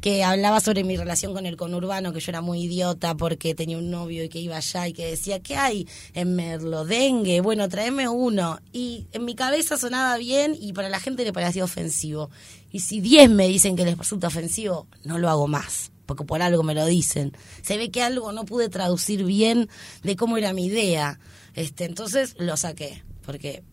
que hablaba sobre mi relación con el conurbano, que yo era muy idiota porque tenía un novio y que iba allá y que decía, ¿qué hay en Merlo? Dengue, bueno, tráeme uno. Y en mi cabeza sonaba bien y para la gente le parecía ofensivo. Y si 10 me dicen que les resulta ofensivo, no lo hago más, porque por algo me lo dicen. Se ve que algo no pude traducir bien de cómo era mi idea. Este, entonces lo saqué, porque,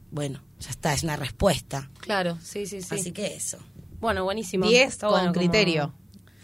bueno, ya está, es una respuesta. Claro, sí, sí, sí. Así que eso. Bueno, buenísimo. 10 con criterio.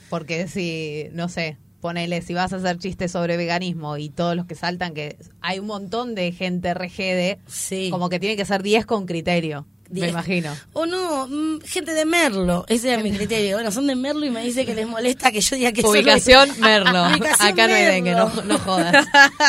Porque si, no sé, ponele, si vas a hacer chistes sobre veganismo y todos los que saltan, que hay un montón de gente regede, sí. como que tiene que ser 10 con criterio. Me imagino. O no, mm, gente de Merlo. Ese era mi criterio. Bueno, son de Merlo y me dice que les molesta que yo diga que Ubicación Merlo. Acá no hay dengue, no, jodas.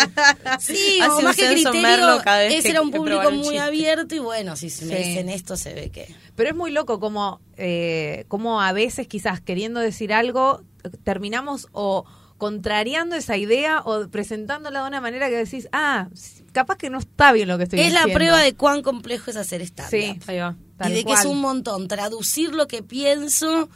sí, o más que criterio, ese era un público muy abierto y bueno, si me dicen esto se ve que... Pero es muy loco como, eh, como a veces quizás queriendo decir algo terminamos o contrariando esa idea o presentándola de una manera que decís, ah, capaz que no está bien lo que estoy diciendo. Es la prueba de cuán complejo es hacer stand Sí, ahí va. y de que es un montón traducir lo que pienso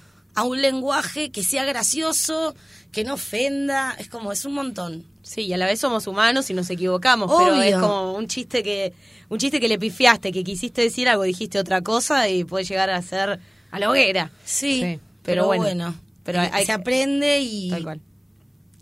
a un lenguaje que sea gracioso, que no ofenda, es como, es un montón. Sí, y a la vez somos humanos y nos equivocamos, pero es como un chiste que un chiste que le pifiaste, que quisiste decir algo, dijiste otra cosa y puede llegar a ser a la hoguera. Sí, pero, bueno, pero se aprende y Tal cual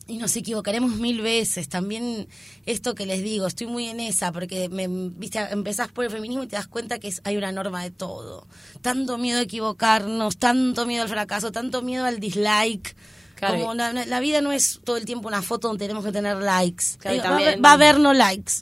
y nos equivocaremos mil veces. También esto que les digo, estoy muy en esa, porque me, viste, empezás por el feminismo y te das cuenta que hay una norma de todo. Tanto miedo a equivocarnos, tanto miedo al fracaso, tanto miedo al dislike. Como la, vida no es todo el tiempo una foto donde tenemos que tener likes. va, a haber no likes.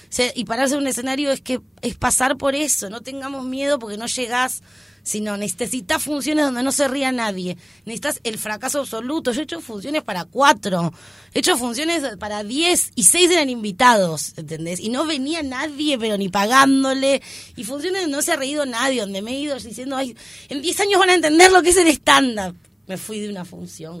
y pararse en un escenario es que es pasar por eso. No tengamos miedo porque no llegás sino necesitas funciones donde no se ría nadie. Necesitas el fracaso absoluto. Yo he hecho funciones para cuatro, he hecho funciones para diez y seis eran invitados, ¿entendés? Y no venía nadie, pero ni pagándole. Y funciones donde no se ha reído nadie, donde me he ido diciendo, ay, en diez años van a entender lo que es el stand-up. Me fui de una función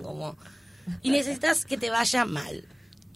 como... Y necesitas que te vaya mal.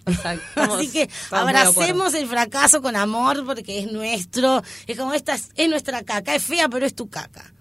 Así que abracemos el fracaso con amor porque es nuestro. Es como esta es nuestra caca, es fea, pero es tu caca.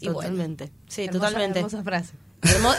Totalmente. Sí, totalmente. Hermosa frase.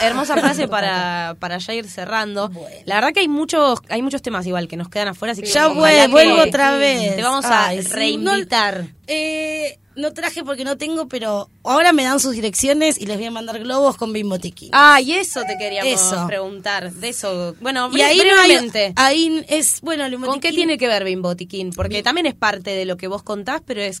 hermosa frase para, para ya ir cerrando. La verdad que hay muchos hay muchos temas igual que nos quedan afuera, así que ya vuelvo, otra vez. Te vamos a reinvitar. eh, no traje porque no tengo, pero ahora me dan sus direcciones y les voy a mandar globos con Bimbotiquín. Ah, y eso te queríamos preguntar. De eso. Bueno, y ahí brevemente. ahí es, bueno, ¿Con qué tiene que ver Bimbotiquín? Porque también es parte de lo que vos contás, pero es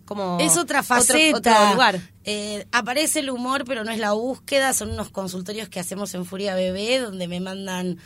como. Es otra faceta. Otro, lugar. Eh, aparece el humor, pero no es la búsqueda. Son unos consultorios que hacemos en Furia Bebé, donde me mandan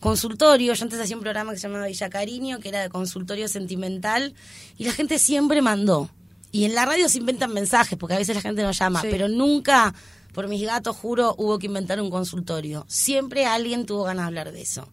consultorio. Yo antes hacía un programa que se llamaba Villa Cariño, que era de consultorio sentimental, y la gente siempre mandó. Y en la radio se inventan mensajes, porque a veces la gente no llama, Sí. pero nunca, por mis gatos, juro, hubo que inventar un consultorio. Siempre alguien tuvo ganas de hablar de eso.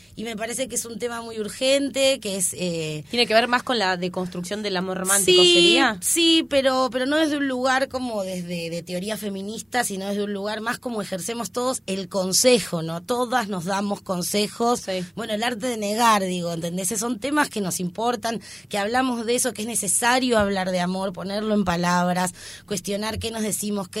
Y me parece que es un tema muy urgente, que es... eh, Tiene que ver más con la deconstrucción del amor romántico, sí, ¿sería? Sí, pero, pero no desde un lugar como desde de teoría feminista, sino desde un lugar más como ejercemos todos el consejo, ¿no? Todas nos damos consejos. Sí. Bueno, el arte de negar, digo, ¿entendés? Son temas que nos importan, que hablamos de eso, que es necesario hablar de amor, ponerlo en palabras, cuestionar qué nos decimos, qué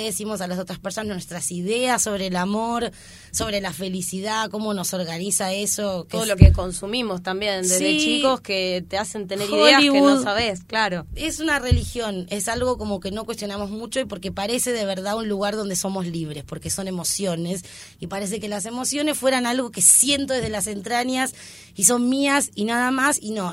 decimos a las otras personas, nuestras ideas sobre el amor, sobre la felicidad, cómo nos organiza eso. Que Todo es- lo que consumimos también desde Sí. chicos que te hacen tener ideas que no sabes, claro. es una religión, es algo como que no cuestionamos mucho y porque parece de verdad un lugar donde somos libres, porque son emociones y parece que las emociones fueran algo que siento desde las entrañas y son mías y nada más y no.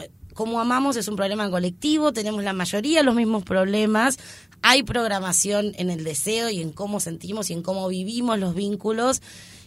Como amamos es un problema colectivo, tenemos la mayoría los mismos problemas, hay programación en el deseo y en cómo sentimos y en cómo vivimos los vínculos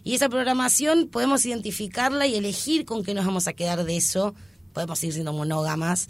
y esa programación podemos identificarla y elegir con qué nos vamos a quedar de eso, podemos ir siendo monógamas,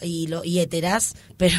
y, lo, y heteras, pero,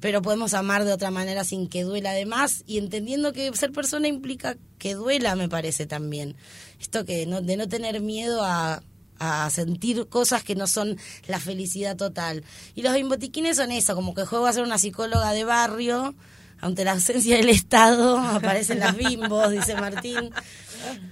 pero podemos amar de otra manera sin que duela además y entendiendo que ser persona implica que duela, me parece también. Esto que no, de no tener miedo a, a sentir cosas que no son la felicidad total. Y los bimbotiquines son eso, como que juego a ser una psicóloga de barrio, ante la ausencia del Estado aparecen las bimbos, dice Martín.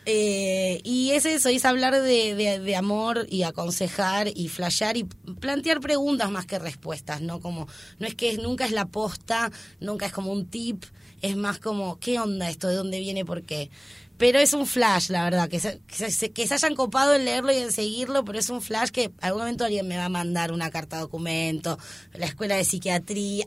Eh, y es eso, es hablar de, de- amor y aconsejar y flashear y plantear preguntas más que respuestas, ¿no? Como, no es que nunca es la posta, nunca es como un tip, es más como, ¿qué onda esto? ¿De dónde viene? ¿Por qué? Pero es un flash, la verdad, que se, que se, que se hayan copado en leerlo y en seguirlo, pero es un flash que algún momento alguien me va a mandar una carta documento, la escuela de psiquiatría,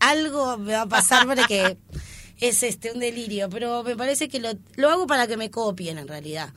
algo me va a pasar para que es este un delirio, pero me parece que lo, lo hago para que me copien en realidad.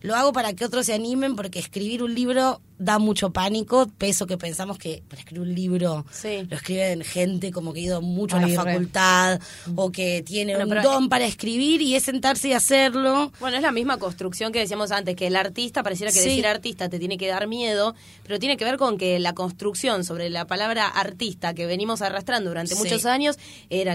Lo hago para que otros se animen porque escribir un libro da mucho pánico, peso que pensamos que para escribir un libro Sí. lo escriben gente como que ha ido mucho a la re. facultad o que tiene Bueno, un don para escribir y es sentarse y hacerlo. Bueno, es la misma construcción que decíamos antes, que el artista, pareciera que Sí. decir artista te tiene que dar miedo, pero tiene que ver con que la construcción sobre la palabra artista que venimos arrastrando durante Sí. muchos años era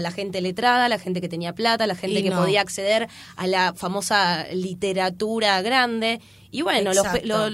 la gente letrada, la gente que tenía plata, la gente Y que no. podía acceder a la famosa literatura grande. Y bueno, los, Exacto.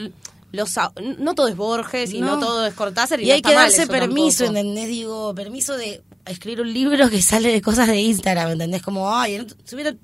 Lo- los, no todo es Borges y no, No. todo es Cortázar y, Y no hay que darse permiso, tampoco. ¿entendés? Digo, permiso de escribir un libro que sale de cosas de Instagram, ¿entendés? Como, ay, se hubiera-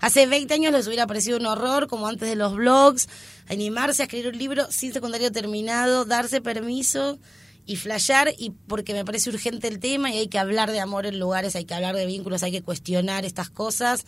hace 20 años les hubiera parecido un horror, como antes de los blogs, animarse a escribir un libro sin secundario terminado, darse permiso y flashear, y porque me parece urgente el tema y hay que hablar de amor en lugares, hay que hablar de vínculos, hay que cuestionar estas cosas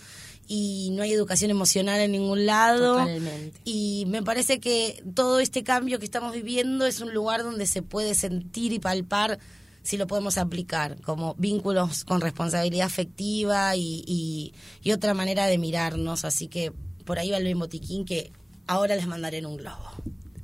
y no hay educación emocional en ningún lado. Totalmente. Y me parece que todo este cambio que estamos viviendo es un lugar donde se puede sentir y palpar si lo podemos aplicar, como vínculos con responsabilidad afectiva y, y, y otra manera de mirarnos. Así que por ahí va el botiquín que ahora les mandaré en un globo.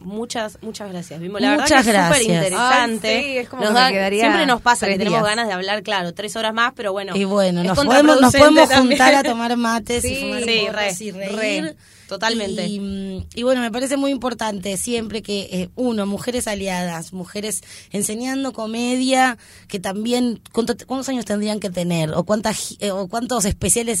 Muchas, muchas gracias. Bimbo. La Muchas verdad que es súper gracias. interesante. Ay, sí, es como Nos que me da- quedaría siempre nos pasa que tenemos ganas de hablar, claro, tres horas más, pero bueno. y bueno, nos podemos, nos podemos juntar a tomar mates Sí, y fumar sí, re, y reír. re, totalmente. Y, y bueno, me parece muy importante siempre que, eh, uno, mujeres aliadas, mujeres enseñando comedia, que también, ¿cuánto- ¿cuántos años tendrían que tener? ¿O, cuántas, eh, o cuántos especiales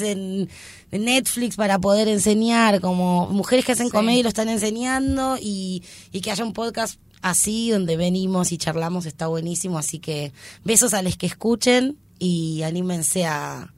en, en Netflix para poder enseñar? Como mujeres que hacen comedia y lo están enseñando y, y que haya un podcast así donde venimos y charlamos, está buenísimo. Así que besos a los que escuchen y anímense a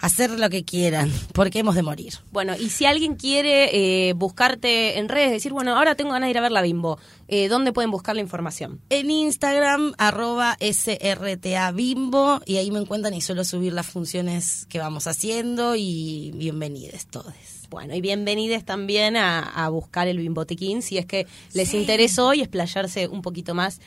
hacer lo que quieran, porque hemos de morir. Bueno, y si alguien quiere eh, buscarte en redes, decir, bueno, ahora tengo ganas de ir a ver la Bimbo, eh, ¿dónde pueden buscar la información? En Instagram, arroba SRTA Bimbo, y ahí me encuentran y suelo subir las funciones que vamos haciendo y bienvenidos todos. Bueno, y bienvenidos también a, a buscar el Bimbotiquín si es que les interesó y explayarse un poquito más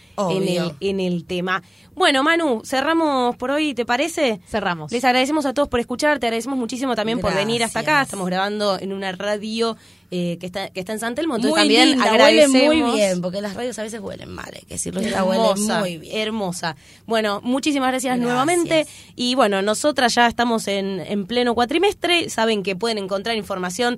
en el, en el tema. Bueno, Manu, cerramos por hoy, ¿te parece? Cerramos. Les agradecemos a todos por escuchar, te agradecemos muchísimo también por venir hasta acá. Estamos grabando en una radio eh, que, está, que está en San Telmo. Entonces Muy también linda, agradecemos. huele muy bien, porque las radios a veces huelen mal, hay que decirlo, esta huele Hermosa, muy bien. hermosa. Bueno, muchísimas gracias, Gracias. nuevamente. Y bueno, nosotras ya estamos en, en pleno cuatrimestre. Saben que pueden encontrar información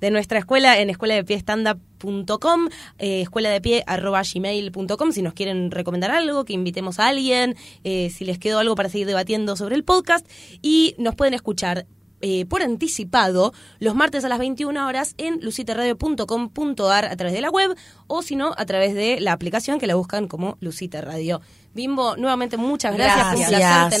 de nuestra escuela en escuela de pie stand-up.com, eh, escuela de pie arroba gmail.com, si nos quieren recomendar algo, que invitemos a alguien, eh, si les quedó algo para seguir debatiendo sobre el podcast. Y nos pueden escuchar eh, por anticipado los martes a las 21 horas en luciteradio.com.ar a través de la web o si no a través de la aplicación que la buscan como Lucita Radio. Bimbo, nuevamente muchas gracias, fue un placer Gracias.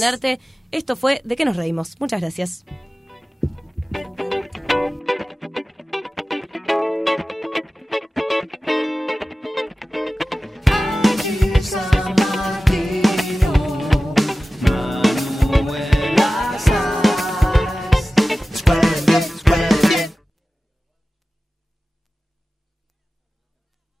tenerte. Esto fue De qué nos reímos. Muchas gracias.